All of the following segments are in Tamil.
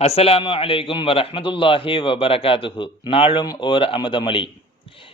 அஸ்ஸலாமு அலைக்கும் வரஹ்மத்துல்லாஹி வபரகாத்துஹு. நாளும் ஓர் அமுதமொழி.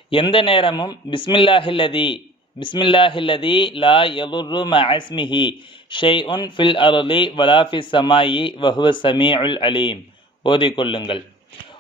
எந்த நேரமும் பிஸ்மில்லாஹில்லதி பிஸ்மில்லாஹில்லதி லா யலுரு மஸ்மிஹி ஷெய் உன் ஃபில் அருளி வலாஃபி சமாயி சமாயி வஹுவ சமீஉல் அலீம். ஓதிக்கொள்ளுங்கள்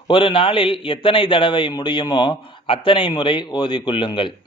ஒரு நாளில் எத்தனை தடவை முடியுமோ அத்தனை முறை ஓதிக்கொள்ளுங்கள்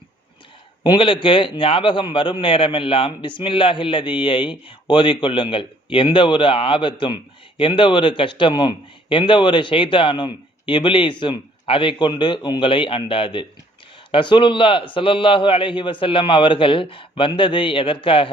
உங்களுக்கு ஞாபகம் வரும் நேரமெல்லாம் பிஸ்மில்லாஹில்லதியை ஓதிக்கொள்ளுங்கள். எந்த ஒரு ஆபத்தும் எந்த ஒரு கஷ்டமும் எந்த ஒரு ஷைத்தானும் இபிலீஸும் அதை கொண்டு உங்களை அண்டாது. ரசூலுல்லா சல்லல்லாஹு அலஹி வசல்லம் அவர்கள் வந்தது எதற்காக?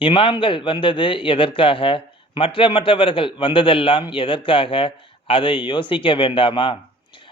இமாம்கள் வந்தது எதற்காக? மற்ற மற்றவர்கள் வந்ததெல்லாம் எதற்காக? அதை யோசிக்க வேண்டாமா?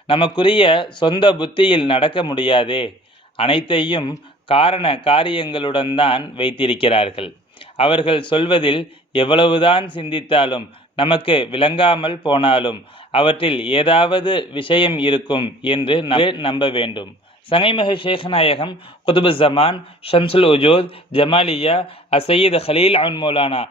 நமக்குரிய சொந்த புத்தியில் நடக்க முடியாதே. அனைத்தையும் காரண காரியங்களுடன் தான் வைத்திருக்கிறார்கள். அவர்கள் சொல்வதில் எவ்வளவுதான் சிந்தித்தாலும் நமக்கு விளங்காமல் போனாலும் அவற்றில் ஏதாவது விஷயம் இருக்கும் என்று நம்ப- நம்ப வேண்டும். சனைமக ஷேഖநாயகம் குதுபு ஜமான் ஷம்சுல் உஜோத் ஜமாலியா அசையீத் ஹலீல் அன் மௌலானா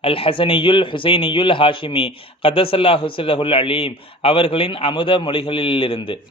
அல் ஹசனியுல் ஹுசைனியுல் ஹாஷிமி கதசல்லா ஹுசரஹுல் அலீம் அவர்களின் அமுத மொழிகளிலிருந்து.